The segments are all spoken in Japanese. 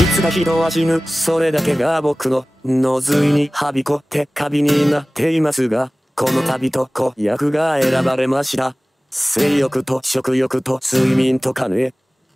いつか人は死ぬ。それだけが僕の、のずいにはびこってカビになっていますが、この旅と子役が選ばれました。性欲と食欲と睡眠と金。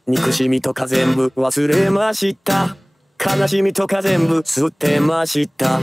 憎しみとか全部忘れました。悲しみとか全部吸ってました。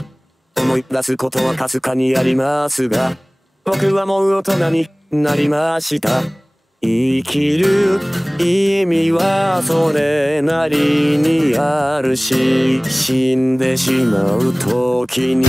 思い出すことはかすかにありますが、僕はもう大人になりました。生きる意味はそれなりにあるし死んでしまう時に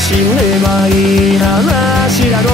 死ねばいい話だろ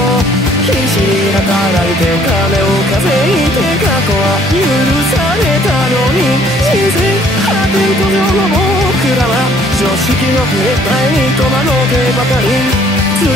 必死に働いて金を稼いで過去は許されたのに人生破天途上の僕らは常識の絶対に戸惑ってばかり明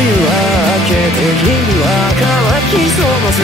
けて日々は乾きその全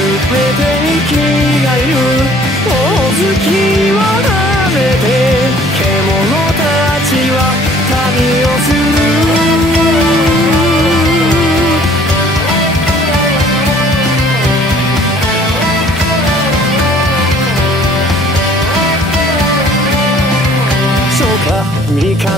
てに君が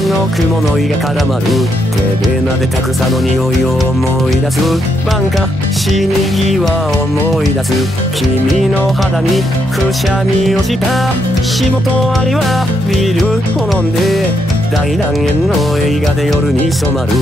みかんの雲の胃が絡まる手で撫でた草の匂いを思い出す晩夏死に際思い出す。君の肌にくしゃみをした。仕事ありはビールを飲んで大団円の映画で夜に染まる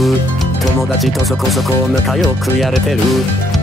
友達とそこそこ仲良くやれてる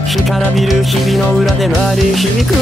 干からびる日々の裏で鳴り響く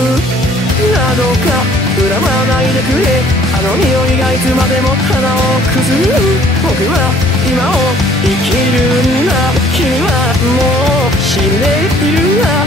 などか恨まないでくれあの匂いがいつまでも鼻をくずる僕は今を生きるんだ君はもう死んでいるんだ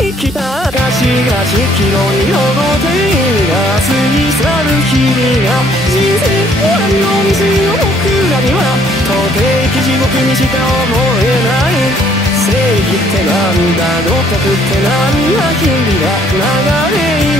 生きた証がしキロに残って意味が過ぎ去る日々が人生終わりを見せる僕らには到底生き地獄にしか思えない正義ってなんだ道徳ってなんだ日々が流れ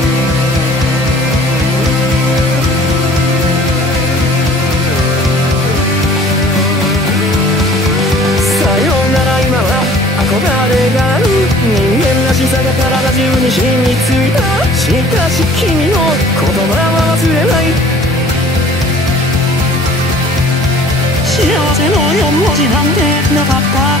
の文字なんてなかった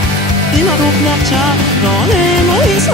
今となっちゃどうでもいいさ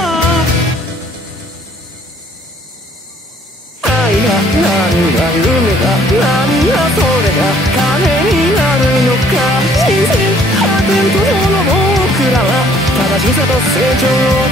愛がなんだ夢がなんだそれが金になるのか。人生破天荒の僕らは正しさと成長を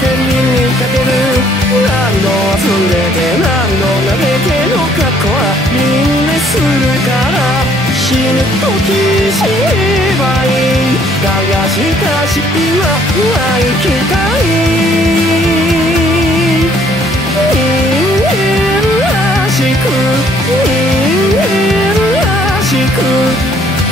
しは行きたい